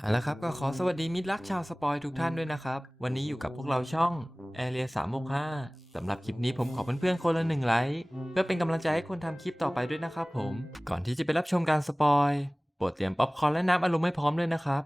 เอาละครับก็ขอสวัสดีมิตรรักชาวสปอยทุกท่านด้วยนะครับ วันนี้อยู่กับพวกเราช่อง a r e a 365สำหรับคลิปนี้ผมขอเพื่อนๆคนละหนึ่งไลค์เพื่อเป็นกำลังใจให้คนทำคลิปต่อไปด้วยนะครับผม ก่อนที่จะไปรับชมการสปอยโปรดเตรียมป๊อปคอร์นและน้ำอารมณ์ให้พร้อมด้วยนะครับ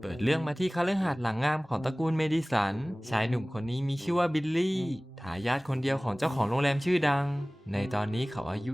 เปิดเรื่องมาที่คฤหาสน์หลังงามของตระกูลเมดิสัน ชายหนุ่มคนนี้มีชื่อว่าบิลลี่ทายาทคนเดียวของเจ้าของโรงแรมชื่อดัง ในตอนนี้เขาอายุ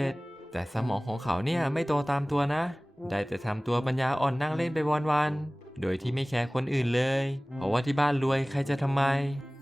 27 แต่สมองของเขาเนี่ยไม่โตตามตัวนะ ได้แต่ทำตัวปัญญาอ่อนนั่งเล่นไปวันๆ โดยที่ไม่แคร์คนอื่นเลย เพราะว่าที่บ้านรวยใครจะทำไม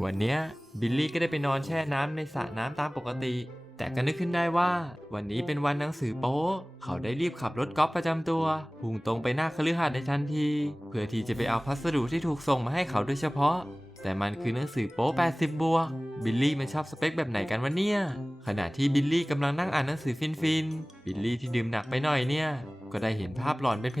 วันเนี้ยบิลลี่ก็ได้ไปนอนแช่น้ำในสระน้ำตามปกติ แต่ก็นึกขึ้นได้ว่า วันนี้เป็นวันหนังสือโป๊ะเขาได้รีบขับรถกอล์ฟประจำตัวพุ่งตรงไปหน้าคฤหาสน์ในทันที เพื่อที่จะไปเอาพัสดุที่ถูกส่งมาให้เขาโดยเฉพาะ แต่มันคือหนังสือโป๊ะ80 บวก บิลลี่มันชอบสเปคแบบไหนกันวะเนี่ยขณะที่บิลลี่กำลังนั่งอ่านหนังสือฟินฟินๆบิลลี่ที่ดื่มหนักไปหน่อยเนี่ย ก็ได้เห็นภาพหลอนเป็นเพ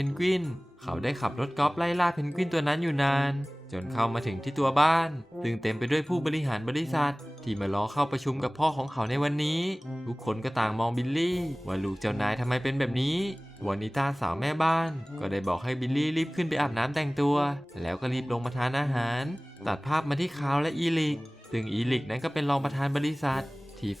นกวิน เขาได้ขับรถกอล์ฟไล่ล่าเพนกวินตัวนั้นอยู่นาน จนเข้ามาถึงที่ตัวบ้านซึ่งเต็มไปด้วยผู้บริหารบริษัท ที่มารอเข้าประชุมกับพ่อของเขาในวันนี้ ทุกคนก็ต่างมองบิลลี่ ว่าลูกเจ้านายทำไมเป็นแบบนี้วานิต้าสาวแม่บ้าน ก็ได้บอกให้บิลลี่รีบขึ้นไปอาบน้ำแต่งตัว แล้วก็รีบลงมาทานอาหาร ตัดภาพมาที่คาวและอีลิกซึ่งอีลิกนั้นก็เป็นรองประธานบริษัท ที่ใ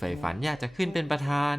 ฝ่ฝันอยากจะขึ้นเป็นประธาน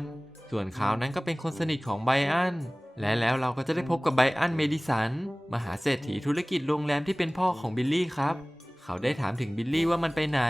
ส่วนขาวนั้นก็เป็นคนสนิทของไบอัน และแล้วเราก็จะได้พบกับไบอันเมดิสัน มหาเศรษฐีธุรกิจโรงแรมที่เป็นพ่อของบิลลี่ครับ เขาได้ถามถึงบิลลี่ว่ามันไปไหน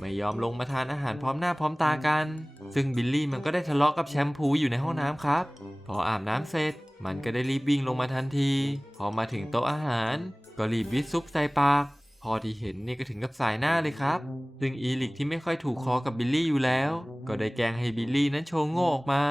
ไม่ยอมลงมาทานอาหารพร้อมหน้าพร้อมตากัน ซึ่งบิลลี่มันก็ได้ทะเลาะกับแชมพูอยู่ในห้องน้ำครับ พออาบน้ำเสร็จ มันก็ได้รีบวิ่งลงมาทันที พอมาถึงโต๊ะอาหาร ก็รีบวิดซุปใส่ปาก พอที่เห็นนี่ก็ถึงกับสายหน้าเลยครับ ซึ่งอีลิกที่ไม่ค่อยถูกคอกับบิลลี่อยู่แล้ว ก็ได้แกล้งให้บิลลี่นั้นโชว์โง่ออกมา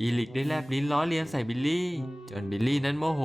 อีลิกได้แลบลิ้นล้อเลียนใส่บิลลี่ จนบิลลี่นั้นโมโห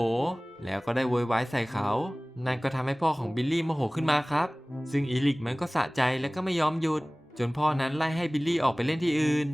แล้วก็ได้โวยวายใส่เขานั่นก็ทำให้พ่อของบิลลี่โมโหขึ้นมาครับ ซึ่งอีลิกมันก็สะใจและก็ไม่ยอมหยุด จนพ่อนั้นไล่ให้บิลลี่ออกไปเล่นที่อื่น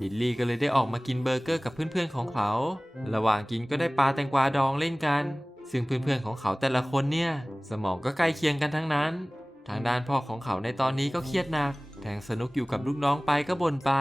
บิลลี่ก็เลยได้ออกมากินเบอร์เกอร์กับเพื่อนๆของเขา ระหว่างกินก็ได้ปลาแตงกวาดองเล่นกัน ซึ่งเพื่อนๆของเขาแต่ละคนเนี่ยสมองก็ใกล้เคียงกันทั้งนั้น ทางด้านพ่อของเขาในตอนนี้ก็เครียดหนัก แทงสนุกอยู่กับลูกน้องไปก็บ่นไป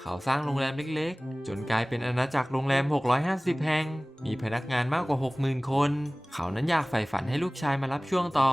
เขาสร้างโรงแรมเล็กๆ จนกลายเป็นอาณาจักรโรงแรม 650 แห่ง มีพนักงานมากกว่า 60,000 คน เขานั้นอยากใฝ่ฝันให้ลูกชายมารับช่วงต่อ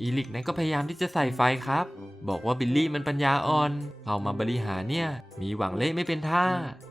อีลิกนั้นก็พยายามที่จะใส่ไฟครับ บอกว่าบิลลี่มันปัญญาอ่อน เอามาบริหารเนี่ยมีหวังเละไม่เป็นท่า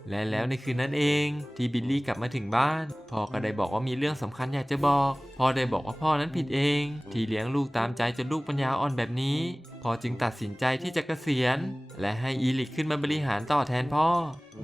และแล้วในคืนนั้นเองที่บิลลี่กลับมาถึงบ้านพ่อก็ได้บอกว่ามีเรื่องสำคัญอยากจะบอกพ่อได้บอกว่าพ่อนั้นผิดเอง ที่เลี้ยงลูกตามใจจนลูกปัญญาอ่อนแบบนี้พ่อจึงตัดสินใจที่จะเกษียณ และให้อีลิกขึ้นมาบริหารต่อแทนพ่อ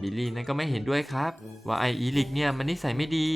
บิลลี่นั้นก็ไม่เห็นด้วยครับ ว่าไออีลิกเนี่ยมันนิสัยไม่ดี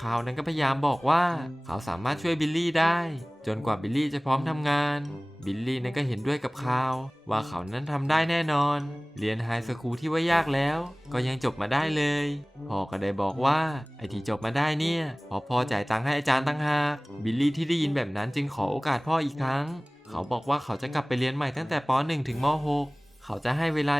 คาวนั้นก็พยายามบอกว่าเขาสามารถช่วยบิลลี่ได้ จนกว่าบิลลี่จะพร้อมทำงาน บิลลี่นั้นก็เห็นด้วยกับคาว ว่าเขานั้นทำได้แน่นอน เรียนไฮสคูลที่ว่ายากแล้ว ก็ยังจบมาได้เลย พ่อก็ได้บอกว่าไอที่จบมาได้เนี่ยพอพ่อจ่ายตังค์ให้อาจารย์ตั้งหาก บิลลี่ที่ได้ยินแบบนั้นจึงขอโอกาสพ่ออีกครั้ง เขาบอกว่าเขาจะกลับไปเรียนใหม่ตั้งแต่ป .1 ถึงม .6 เขาจะให้เวลา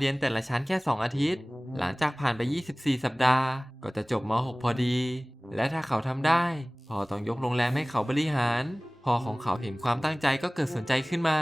เรียนแต่ละชั้นแค่ 2 อาทิตย์ หลังจากผ่านไป 24 สัปดาห์ ก็จะจบม .6 พอดี และถ้าเขาทำได้พ่อต้องยกโรงแรมให้เขาบริหาร พ่อของเขาเห็นความตั้งใจก็เกิดสนใจขึ้นมา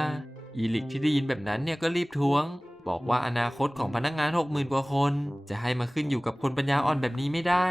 อีลิกที่ได้ยินแบบนั้นเนี่ยก็รีบท้วง บอกว่าอนาคตของพนักงาน 60,000 กว่าคน จะให้มาขึ้นอยู่กับคนปัญญาอ่อนแบบนี้ไม่ได้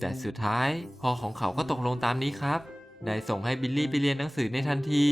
แต่สุดท้ายพ่อของเขาก็ตกลงตามนี้ครับได้ส่งให้บิลลี่ไปเรียนหนังสือในทันที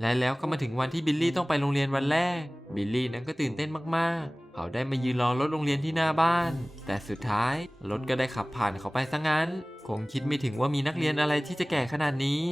และแล้วก็มาถึงวันที่บิลลี่ต้องไปโรงเรียนวันแรก บิลลี่นั้นก็ตื่นเต้นมากๆ เขาได้มายืนรอรถโรงเรียนที่หน้าบ้าน แต่สุดท้ายรถก็ได้ขับผ่านเขาไปซะงั้น คงคิดไม่ถึงว่ามีนักเรียนอะไรที่จะแก่ขนาดนี้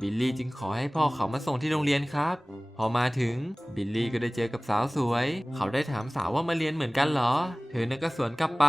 บิลลี่จึงขอให้พ่อเขามาส่งที่โรงเรียนครับ พอมาถึงบิลลี่ก็ได้เจอกับสาวสวย เขาได้ถามสาวว่ามาเรียนเหมือนกันเหรอ เธอนั้นก็สวนกลับไป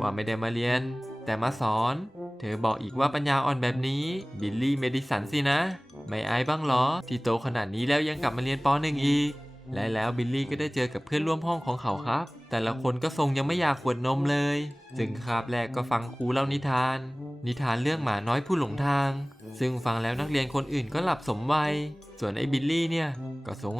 ว่าไม่ได้มาเรียน แต่มาสอน เธอบอกอีกว่าปัญญาอ่อนแบบนี้ บิลลี่เมดิสันสินะ ไม่อายบ้างเหรอ ที่โตขนาดนี้แล้วยังกลับมาเรียนป .1 อีกและแล้วบิลลี่ก็ได้เจอกับเพื่อนร่วมห้องของเขาครับ แต่ละคนก็ทรงยังไม่อยากขวดนมเลยซึ่งคาบแรกก็ฟังครูเล่านิทาน นิทานเรื่องหมาน้อยผู้หลงทาง ซึ่งฟังแล้วนักเรียนคนอื่นก็หลับสมวัย ส่วนไอ้บิลลี่เนี่ยก็สง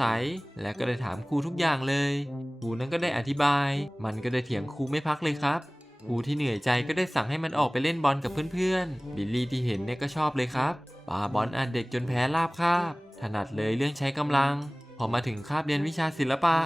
สัยและก็ได้ถามครูทุกอย่างเลย ครูนั้นก็ได้อธิบาย มันก็ได้เถียงครูไม่พักเลยครับ ครูที่เหนื่อยใจก็ได้สั่งให้มันออกไปเล่นบอลกับเพื่อนๆ บิลลี่ที่เห็นเนี่ยก็ชอบเลยครับปาบอลอันเด็กจนแพ้ราบคาบ ถนัดเลยเรื่องใช้กำลัง พอมาถึงคาบเรียนวิชาศิลปะ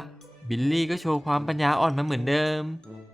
บิลลี่ก็โชว์ความปัญญาอ่อนมาเหมือนเดิม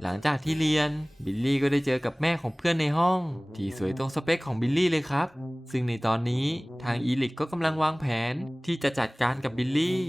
หลังจากที่เรียน บิลลี่ก็ได้เจอกับแม่ของเพื่อนในห้อง ที่สวยตรงสเปคของบิลลี่เลยครับ ซึ่งในตอนนี้ทางอีลิกก็กำลังวางแผนที่จะจัดการกับบิลลี่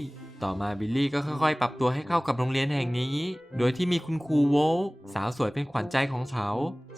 ต่อมาบิลลี่ก็ค่อยๆ ปรับตัวให้เข้ากับโรงเรียนแห่งนี้ โดยที่มีคุณครูโวล์สาวสวยเป็นขวัญใจของเขา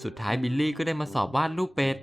สุดท้ายบิลลี่ก็ได้มาสอบวาดรูปเป็ด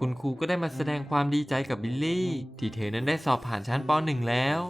คุณครูก็ได้มาแสดงความดีใจกับบิลลี่ ที่เธอนั้นได้สอบผ่านชั้นป .1 แล้ว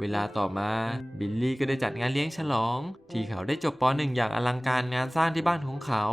เวลาต่อมาบิลลี่ก็ได้จัดงานเลี้ยงฉลอง ที่เขาได้จบป .1 อย่างอลังการงานสร้างที่บ้านของเขา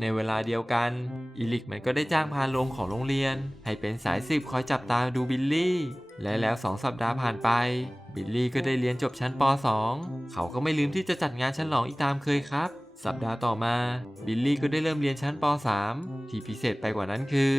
ในเวลาเดียวกันอีลิกมันก็ได้จ้างพาโรงของโรงเรียน ให้เป็นสายสืบคอยจับตาดูบิลลี่และแล้วสองสัปดาห์ผ่านไป บิลลี่ก็ได้เรียนจบชั้นป .2 เขาก็ไม่ลืมที่จะจัดงานฉลองอีกตามเคยครับ สัปดาห์ต่อมา บิลลี่ก็ได้เริ่มเรียนชั้นป .3 ที่พิเศษไปกว่านั้นคือ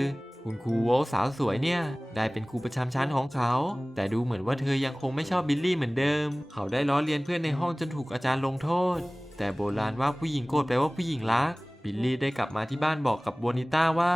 คุณครูโวลสาวสวยเนี่ย ได้เป็นครูประจำชั้นของเขา แต่ดูเหมือนว่าเธอยังคงไม่ชอบบิลลี่เหมือนเดิม เขาได้ล้อเลียนเพื่อนในห้องจนถูกอาจารย์ลงโทษ แต่โบราณว่าผู้หญิงโกรธแปลว่าผู้หญิงรัก บิลลี่ได้กลับมาที่บ้านบอกกับโบนิต้าว่า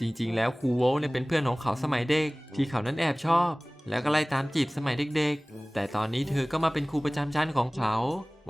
จริง ๆ แล้วครูโวลเนี่ยเป็นเพื่อนของเขาสมัยเด็ก ที่เขานั้นแอบชอบ แล้วก็ไล่ตามจีบสมัยเด็ก ๆ แต่ตอนนี้เธอก็มาเป็นครูประจำชั้นของเขา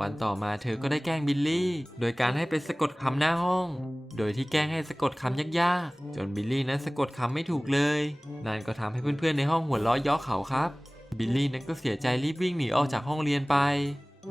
วันต่อมาเธอก็ได้แกล้งบิลลี่ โดยการให้ไปสะกดคำหน้าห้อง โดยที่แกล้งให้สะกดคำยากๆ จนบิลลี่นั้นสะกดคำไม่ถูกเลย นั่นก็ทำให้เพื่อนๆในห้องหัวเราะย่อเขาครับ บิลลี่นั้นก็เสียใจรีบวิ่งหนีออกจากห้องเรียนไป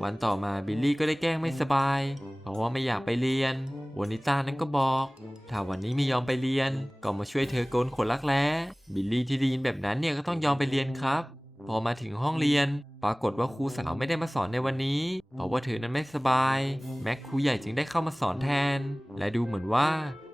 วันต่อมาบิลลี่ก็ได้แกล้งไม่สบาย เพราะว่าไม่อยากไปเรียนวานิต้านั้นก็บอก ถ้าวันนี้ไม่ยอมไปเรียน ก็มาช่วยเธอโกนขนรักแร้บิลลี่ที่ได้ยินแบบนั้นเนี่ยก็ต้องยอมไปเรียนครับ พอมาถึงห้องเรียน ปรากฏว่าครูสาวไม่ได้มาสอนในวันนี้ เพราะว่าเธอนั้นไม่สบาย แม็กครูใหญ่จึงได้เข้ามาสอนแทน และดูเหมือนว่า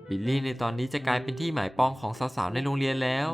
บิลลี่ในตอนนี้จะกลายเป็นที่หมายปองของสาวๆในโรงเรียนแล้ว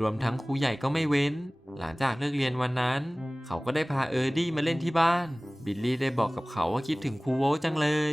รวมทั้งครูใหญ่ก็ไม่เว้น หลังจากเลิกเรียนวันนั้น เขาก็ได้พาเออร์ดี้มาเล่นที่บ้าน บิลลี่ได้บอกกับเขาว่าคิดถึงครูโวลจังเลย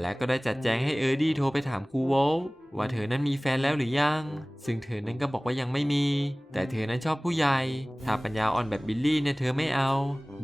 และก็ได้จัดแจงให้เออร์ดี้โทรไปถามครูโวลว่าเธอนั้นมีแฟนแล้วหรือยัง ซึ่งเธอนั้นก็บอกว่ายังไม่มี แต่เธอนั้นชอบผู้ใหญ่ ถ้าปัญญาอ่อนแบบบิลลี่เนี่ยเธอไม่เอา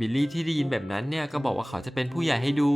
บิลลี่ที่ได้ยินแบบนั้นเนี่ยก็บอกว่าเขาจะเป็นผู้ใหญ่ให้ดู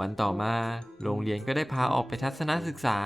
วันต่อมา โรงเรียนก็ได้พาออกไปทัศนศึกษา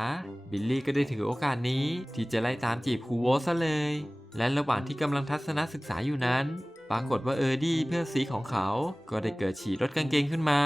บิลลี่ก็ได้ถือโอกาสนี้ ที่จะไล่ตามจีบครูโวลซะเลย และระหว่างที่กำลังทัศนศึกษาอยู่นั้น ปรากฏว่าเออร์ดี้เพื่อนซีของเขา ก็ได้เกิดฉี่รถกางเกงขึ้นมา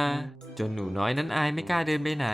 จนหนูน้อยนั้นอายไม่กล้าเดินไปไหน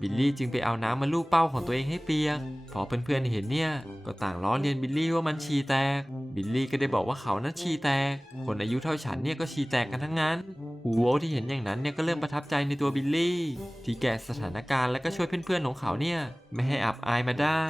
บิลลี่จึงไปเอาน้ำมาลูบเป้าของตัวเองให้เปียก พอเพื่อนๆเห็นเนี่ย ก็ต่างล้อเลียนบิลลี่ว่ามันฉี่แตก บิลลี่ก็ได้บอกว่าเขานั้นฉี่แตก คนอายุเท่าฉันเนี่ยก็ฉี่แตกกันทั้งนั้นฮูโวที่เห็นอย่างนั้นเนี่ยก็เริ่มประทับใจในตัวบิลลี่ ที่แก้สถานการณ์และก็ช่วยเพื่อนๆของเขาเนี่ยไม่ให้อับอายมาได้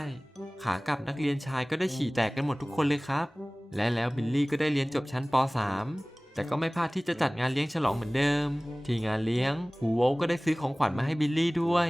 ขากลับนักเรียนชายก็ได้ฉี่แตกกันหมดทุกคนเลยครับ และแล้วบิลลี่ก็ได้เรียนจบชั้นป .3 แต่ก็ไม่พลาดที่จะจัดงานเลี้ยงฉลองเหมือนเดิม ที่งานเลี้ยงฮูโวก็ได้ซื้อของขวัญมาให้บิลลี่ด้วย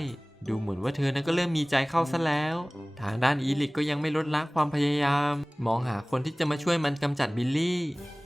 ดูเหมือนว่าเธอนั้นก็เริ่มมีใจเข้าซะแล้ว ทางด้านอีลิกก็ยังไม่ลดละความพยายาม มองหาคนที่จะมาช่วยมันกำจัดบิลลี่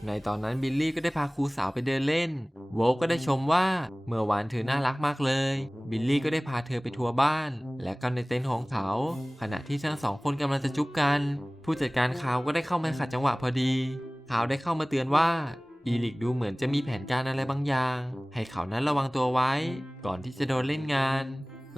ในตอนนั้นบิลลี่ก็ได้พาครูสาวไปเดินเล่น โวก็ได้ชมว่าเมื่อวานเธอน่ารักมากเลย บิลลี่ก็ได้พาเธอไปทัวร์บ้าน และก็ในเต็นท์ของเขา ขณะที่ทั้งสองคนกำลังจะจุ๊บกัน ผู้จัดการเขาก็ได้เข้ามาขัดจังหวะพอดีเขาได้เข้ามาเตือนว่าอีลิกดูเหมือนจะมีแผนการอะไรบางอย่าง ให้เขานั้นระวังตัวไว้ ก่อนที่จะโดนเล่นงาน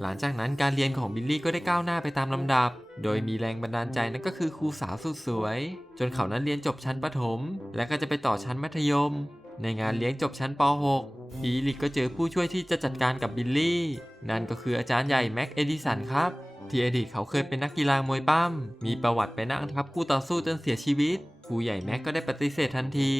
หลังจากนั้นการเรียนของบิลลี่ก็ได้ก้าวหน้าไปตามลำดับ โดยมีแรงบันดาลใจนั่นก็คือครูสาวสุดสวย จนเขานั้นเรียนจบชั้นประถม และก็จะไปต่อชั้นมัธยม ในงานเลี้ยงจบชั้นป .6 อีลิกก็เจอผู้ช่วยที่จะจัดการกับบิลลี่ นั่นก็คืออาจารย์ใหญ่แม็กเอดิสันครับที่อดีตเขาเคยเป็นนักกีฬามวยปั้ม มีประวัติไปนั่งทับคู่ต่อสู้จนเสียชีวิตครูใหญ่แม็กก็ได้ปฏิเสธทันที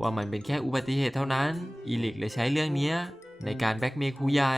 ว่ามันเป็นแค่อุบัติเหตุเท่านั้น อีลิกเลยใช้เรื่องนี้ ในการแบ็กเมย์ครูใหญ่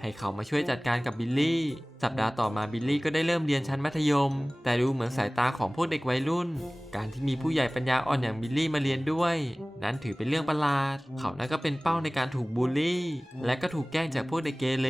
ให้เขามาช่วยจัดการกับบิลลี่ สัปดาห์ต่อมาบิลลี่ก็ได้เริ่มเรียนชั้นมัธยม แต่ดูเหมือนสายตาของพวกเด็กวัยรุ่น การที่มีผู้ใหญ่ปัญญาอ่อนอย่างบิลลี่มาเรียนด้วย นั้นถือเป็นเรื่องประหลาด เขานั้นก็เป็นเป้าในการถูกบูลลี่ และก็ถูกแกล้งจากพวกเด็กเกเร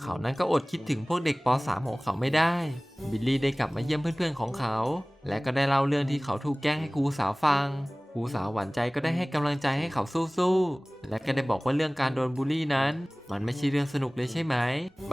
เขานั้นก็อดคิดถึงพวกเด็กป .3 ของเขาไม่ได้ บิลลี่ได้กลับมาเยี่ยมเพื่อนๆของเขา และก็ได้เล่าเรื่องที่เขาถูกแกล้งให้ครูสาวฟัง ครูสาวหวานใจก็ได้ให้กำลังใจให้เขาสู้ๆ และก็ได้บอกว่าเรื่องการโดนบูลลี่นั้น มันไม่ใช่เรื่องสนุกเลยใช่ไหม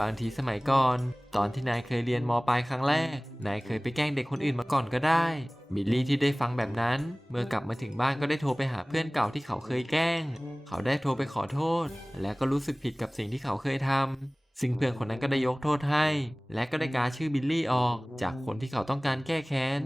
บางทีสมัยก่อน ตอนที่นายเคยเรียนมปลายครั้งแรก นายเคยไปแกล้งเด็กคนอื่นมาก่อนก็ได้ บิลลี่ที่ได้ฟังแบบนั้น เมื่อกลับมาถึงบ้านก็ได้โทรไปหาเพื่อนเก่าที่เขาเคยแกล้ง เขาได้โทรไปขอโทษ และก็รู้สึกผิดกับสิ่งที่เขาเคยทำซึ่งเพื่อนคนนั้นก็ได้ยกโทษให้ และก็ได้กาชื่อบิลลี่ออก จากคนที่เขาต้องการแก้แค้น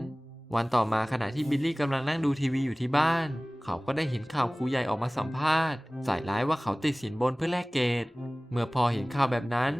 วันต่อมาขณะที่บิลลี่กำลังนั่งดูทีวีอยู่ที่บ้าน เขาก็ได้เห็นข่าวครูใหญ่ออกมาสัมภาษณ์ใส่ร้ายว่าเขาติดสินบนเพื่อแลกเกรดเมื่อพอเห็นข่าวแบบนั้น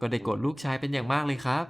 ก็ได้โกรธลูกชายเป็นอย่างมากเลยครับ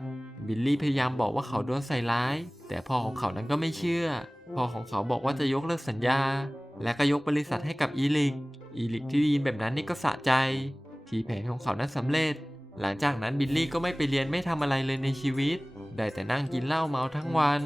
บิลลี่พยายามบอกว่าเขาโดนใส่ร้าย แต่พ่อของเขานั้นก็ไม่เชื่อ พ่อของเขาบอกว่าจะยกเลิกสัญญา และก็ยกบริษัทให้กับอีลิก อีลิกที่ได้ยินแบบนั้นนี่ก็สะใจ ที่แผนของเขานั้นสำเร็จ หลังจากนั้นบิลลี่ก็ไม่ไปเรียนไม่ทำอะไรเลยในชีวิต ได้แต่นั่งกินเหล้าเมาทั้งวัน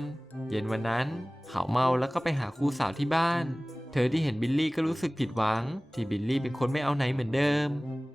เย็นวันนั้นเขาเมาแล้วก็ไปหาครูสาวที่บ้าน เธอที่เห็นบิลลี่ก็รู้สึกผิดหวัง ที่บิลลี่เป็นคนไม่เอาไหนเหมือนเดิม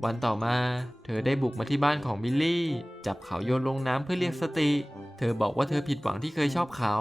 วันต่อมา เธอได้บุกมาที่บ้านของบิลลี่ จับเขาโยนลงน้ำเพื่อเรียกสติ เธอบอกว่าเธอผิดหวังที่เคยชอบเขา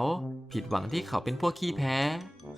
ผิดหวังที่เขาเป็นพวกขี้แพ้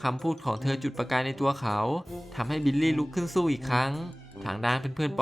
คำพูดของเธอจุดประกายในตัวเขาทำให้บิลลี่ลุกขึ้นสู้อีกครั้ง ทางด้านเพื่อนๆป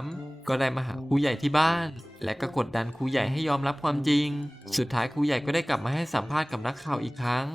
.3 ก็ได้มาหาครูใหญ่ที่บ้าน และก็กดดันครูใหญ่ให้ยอมรับความจริง สุดท้ายครูใหญ่ก็ได้กลับมาให้สัมภาษณ์กับนักข่าวอีกครั้ง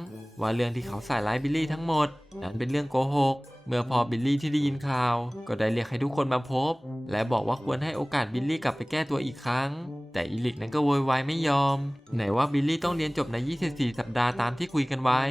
ว่าเรื่องที่เขาใส่ร้ายบิลลี่ทั้งหมด นั้นเป็นเรื่องโกหกเมื่อพอบิลลี่ที่ได้ยินข่าว ก็ได้เรียกให้ทุกคนมาพบ และบอกว่าควรให้โอกาสบิลลี่กลับไปแก้ตัวอีกครั้ง แต่อีลิกนั้นก็โวยวายไม่ยอม ไหนว่าบิลลี่ต้องเรียนจบใน 24 สัปดาห์ตามที่คุยกันไว้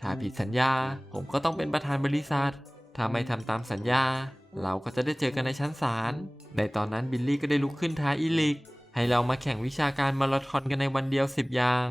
ถ้าผิดสัญญา ผมก็ต้องเป็นประธานบริษัท ถ้าไม่ทำตามสัญญา เราก็จะได้เจอกันในชั้นศาล ในตอนนั้นบิลลี่ก็ได้ลุกขึ้นท้าอีลิก ให้เรามาแข่งวิชาการมาราธอนกันในวันเดียว 10 อย่าง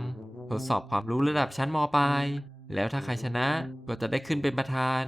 ทดสอบความรู้ระดับชั้นมปลาย แล้วถ้าใครชนะก็จะได้ขึ้นเป็นประธาน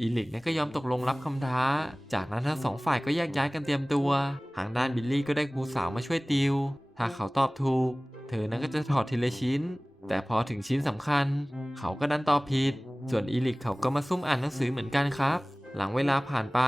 อีลิกนี่ยก็ยอมตกลงรับคำท้า จากนั้นทั้งสองฝ่ายก็แยกย้ายกันเตรียมตัว ทางด้านบิลลี่ก็ได้ครูสาวมาช่วยติว ถ้าเขาตอบถูก เธอนั้นก็จะถอดทีละชิ้น แต่พอถึงชิ้นสำคัญ เขาก็ดันตอบผิด ส่วนอีลิกเขาก็มาซุ่มอ่านหนังสือเหมือนกันครับ หลังเวลาผ่านไป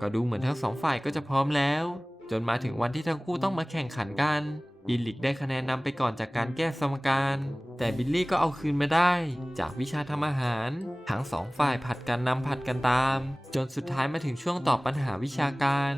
ก็ดูเหมือนทั้งสองฝ่ายก็จะพร้อมแล้ว จนมาถึงวันที่ทั้งคู่ต้องมาแข่งขันกันอีลิกได้คะแนนนำไปก่อนจากการแก้สมการ แต่บิลลี่ก็เอาคืนมาได้ จากวิชาทำอาหาร ทั้งสองฝ่ายผัดกันนำผัดกันตาม จนสุดท้ายมาถึงช่วงตอบปัญหาวิชาการ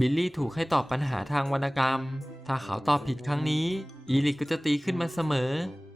บิลลี่ถูกให้ตอบปัญหาทางวรรณกรรม ถ้าเขาตอบผิดครั้งนี้อีลิกก็จะตีขึ้นมาเสมอ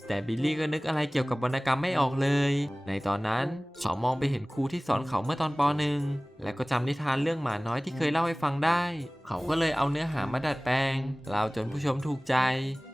แต่บิลลี่ก็นึกอะไรเกี่ยวกับวรรณกรรมไม่ออกเลย ในตอนนั้นเขามองไปเห็นครูที่สอนเขาเมื่อตอนปหนึ่งและก็จำนิทานเรื่องหมาน้อยที่เคยเล่าให้ฟังได้ เขาก็เลยเอาเนื้อหามาดัดแปลงเล่าจนผู้ชมถูกใจ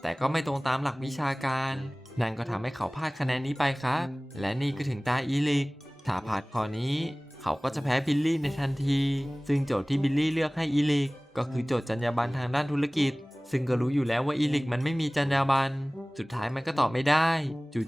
แต่ก็ไม่ตรงตามหลักวิชาการ นั่นก็ทำให้เขาพลาดคะแนนนี้ไปครับ และนี่ก็ถึงตาอีลิกถ้าผ่านข้อนี้ เขาก็จะแพ้บิลลี่ในทันที ซึ่งโจทย์ที่บิลลี่เลือกให้อีลิกก็คือโจทย์จรรยาบรรณทางด้านธุรกิจ ซึ่งก็รู้อยู่แล้วว่าอีลิกมันไม่มีจรรยาบรรณ สุดท้ายมันก็ตอบไม่ได้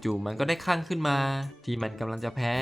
จู่ๆมันก็ได้คลั่งขึ้นมา ที่มันกำลังจะแพ้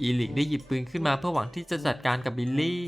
อีลิกได้หยิบปืนขึ้นมาเพื่อหวังที่จะจัดการกับบิลลี่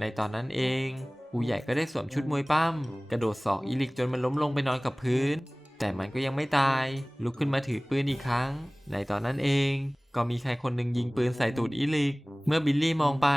ในตอนนั้นเองครูใหญ่ก็ได้สวมชุดมวยปั้ม กระโดดศอกอีลิกจนมันล้มลงไปนอนกับพื้น แต่มันก็ยังไม่ตาย ลุกขึ้นมาถือปืนอีกครั้ง ในตอนนั้นเอง ก็มีใครคนหนึ่งยิงปืนใส่ตูดอีลิก เมื่อบิลลี่มองไป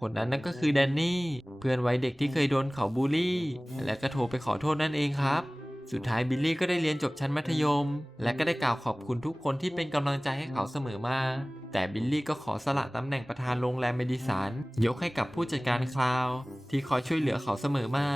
คนนั้นนั่นก็คือแดนนี่ เพื่อนวัยเด็กที่เคยโดนเขาบูลลี่ และก็โทรไปขอโทษนั่นเองครับ สุดท้ายบิลลี่ก็ได้เรียนจบชั้นมัธยม และก็ได้กล่าวขอบคุณทุกคนที่เป็นกำลังใจให้เขาเสมอมา แต่บิลลี่ก็ขอสละตำแหน่งประธานโรงแรมเมดิสันยกให้กับผู้จัดการคลาว ที่คอยช่วยเหลือเขาเสมอมา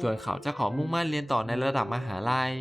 ส่วนเขาจะขอมุ่งมั่นเรียนต่อในระดับมหาลัย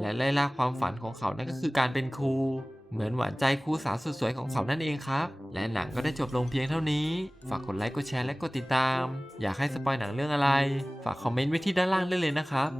และไล่ล่าความฝันของเขานั่นก็คือการเป็นครูเหมือนหวานใจครูสาวสุดสวยของเขานั่นเองครับ และหนังก็ได้จบลงเพียงเท่านี้ ฝากกดไลค์กดแชร์และกดติดตาม อยากให้สปอยหนังเรื่องอะไร ฝากคอมเมนต์ไว้ที่ด้านล่างได้เลยนะครับ